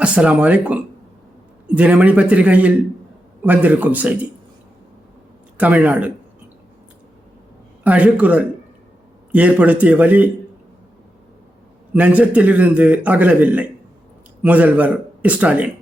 அஸ்லாம் அலைக்கும். தினமணி பத்திரிகையில் வந்திருக்கும் செய்தி. தமிழ்நாடு. அழுக்குரல் ஏற்படுத்திய வலி நஞ்சத்திலிருந்து அகலவில்லை. முதல்வர் ஸ்டாலின்.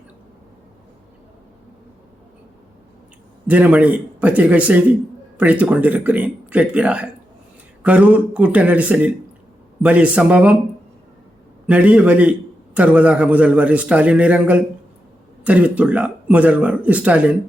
தினமணி பத்திரிகை செய்தி படித்துக் கொண்டிருக்கிறேன். கேட்பீராக கரூர் கூட்ட நெரிசலில் பலி சம்பவம் நடிய வலி தருவதாக முதல்வர் ஸ்டாலின் இரங்கல் தெரிவித்துள்ளார். முதல்வர் ஸ்டாலின்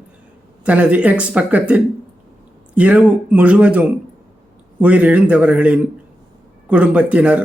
தனது எக்ஸ் பக்கத்தில் இரவு முழுவதும் உயிரிழந்தவர்களின் குடும்பத்தினர்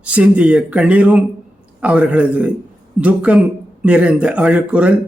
சிந்திய கண்ணீரும் அவர்களது துக்கம் நிறைந்த அழுக்குரல்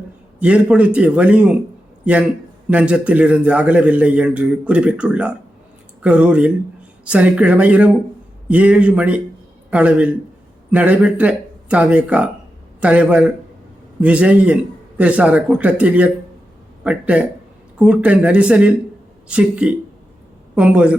ஏற்படுத்திய வலியும் என் நஞ்சத்திலிருந்து அகலவில்லை என்று குறிப்பிட்டுள்ளார். கரூரில் சனிக்கிழமை இரவு ஏழு மணி அளவில் நடைபெற்ற தாவேகா தலைவர் விஜயின் பிரசார கூட்டத்தில் ஏற்பட்ட கூட்ட நெரிசலில் சிக்கி ஒன்பது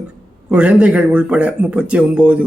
குழந்தைகள் உள்பட முப்பத்தி ஒம்பது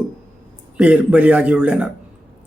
பேர் பலியாகியுள்ளனர்.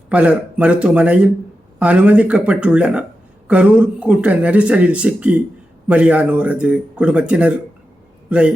பலர் மருத்துவமனையில் அனுமதிக்கப்பட்டுள்ளனர். கரூர் கூட்ட நெரிசலில் சிக்கி பலியானோரது குடும்பத்தினரை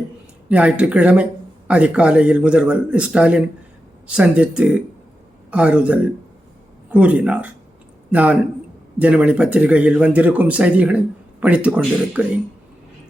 ஞாயிற்றுக்கிழமை அதிகாலையில் முதல்வர் ஸ்டாலின் சந்தித்து ஆறுதல் கூறினார். நான் தினமணி பத்திரிகையில் வந்திருக்கும் செய்திகளை படித்துக் கொண்டிருக்கிறேன்.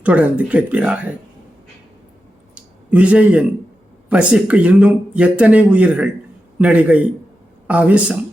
தொடர்ந்து கேட்பீராக விஜயின் பசிக்கு இன்னும் எத்தனை உயிர்கள்? நடிகை ஆவேசம்.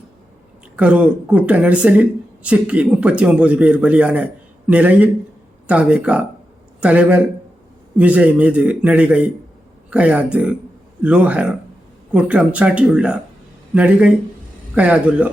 கரூர் கூட்ட நெரிசலில் சிக்கி முப்பத்தி ஒன்பது பேர் பலியான நிலையில் தாவேகா தலைவர் விஜய் மீது நடிகை கயாது லோஹர் குற்றம் சாட்டியுள்ளார். நடிகை கயாது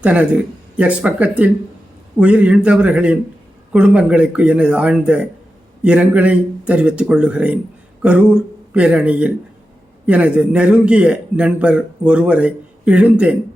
தனது எக்ஸ் பக்கத்தில் உயிர் இழந்தவர்களின் குடும்பங்களுக்கு எனது ஆழ்ந்த இரங்கலை தெரிவித்துக் கொள்ளுகிறேன். கரூர் பேரணியில் எனது நெருங்கிய நண்பர் ஒருவரை இழந்தேன்.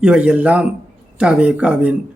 இவையெல்லாம் தாவேகாவின்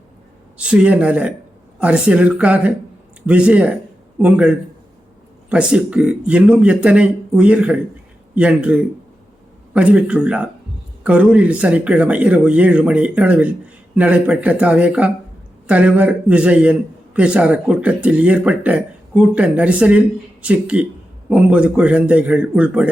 சுயநல அரசியலிற்காக. விஜய உங்கள் பசிக்கு இன்னும் எத்தனை உயிர்கள்? என்று பதிவிட்டுள்ளார். கரூரில் சனிக்கிழமை இரவு ஏழு மணி அளவில் நடைபெற்ற தாவேகா தலைவர் விஜயன் பிரச்சார கூட்டத்தில் ஏற்பட்ட கூட்ட நெரிசலில் சிக்கி ஒன்பது குழந்தைகள் உள்பட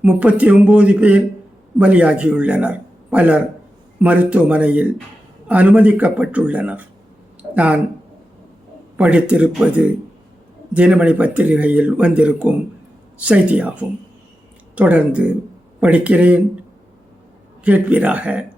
முப்பத்தி ஒன்பது பேர் பலியாகியுள்ளனர். பலர் மருத்துவமனையில் அனுமதிக்கப்பட்டுள்ளனர். நான் படித்திருப்பது தினமணி பத்திரிகையில் வந்திருக்கும் செய்தியாகும். தொடர்ந்து படிக்கிறேன். கேட்பீராக?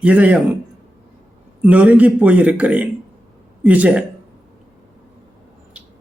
இதயம் நொறுங்கி போயிருக்கிறேன். விஜ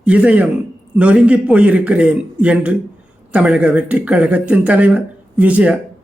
இதயம் நொறுங்கி போயிருக்கிறேன் என்று தமிழக வெற்றிக் கழகத்தின் தலைவர் விஜய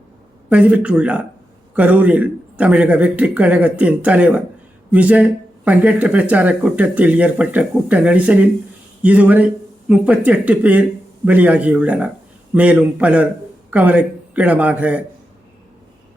பதிவிட்டுள்ளார். கரூரில் தமிழக வெற்றிக் கழகத்தின் தலைவர் விஜய் பங்கேற்ற பிரச்சார கூட்டத்தில் ஏற்பட்ட கூட்ட நெரிசலில் இதுவரை முப்பத்தி எட்டு பேர் வெளியாகியுள்ளனர் மேலும் பலர் கவலைக்கிடமாக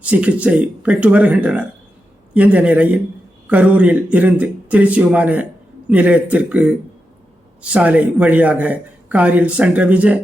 சிகிச்சை பெற்று வருகின்றனர். இந்த நிலையில் கரூரில் இருந்து திருச்சி விமான நிலையத்திற்கு சாலை வழியாக காரில் சென்ற விஜய்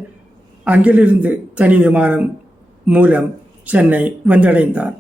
அங்கிலிருந்து தனி விமானம் மூலம் சென்னை வந்தடைந்தார்.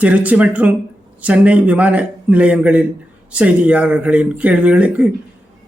திருச்சி மற்றும் சென்னை விமான நிலையங்களில் செய்தியாளர்களின் கேள்விகளுக்கு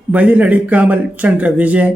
பதிலளிக்காமல் சென்ற விஜய்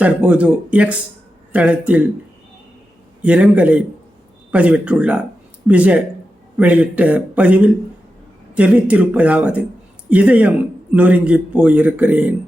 தற்போது எக்ஸ் தளத்தில் இரங்கலை பதிவிட்டுள்ளார். விஜய் வெளியிட்ட பதிவில் தெரிவித்திருப்பதாவது இதயம் நொறுங்கி போயிருக்கிறேன்.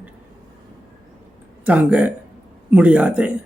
தாங்க முடியாத.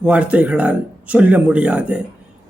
வார்த்தைகளால் சொல்ல முடியாத.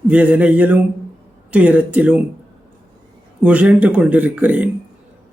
வேதனையிலும் துயரத்திலும் உழன்று கொண்டிருக்கிறேன்.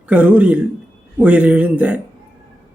கரூரில் உயிரிழந்த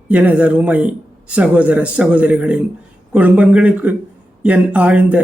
எனது சகோதர சகோதரிகளின் குடும்பங்களுக்கு என் ஆழ்ந்த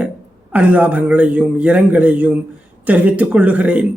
அனுதாபங்களையும் இரங்கலையும் தெரிவித்துக் கொள்ளுகிறேன்.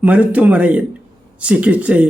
மருத்துவமனையில் சிகிச்சை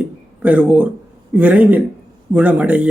பெறுவோர் விரைவில் குணமடைய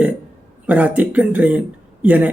பிரார்த்திக்கின்றேன் என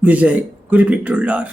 விஜய் குறிப்பிட்டுள்ளார்.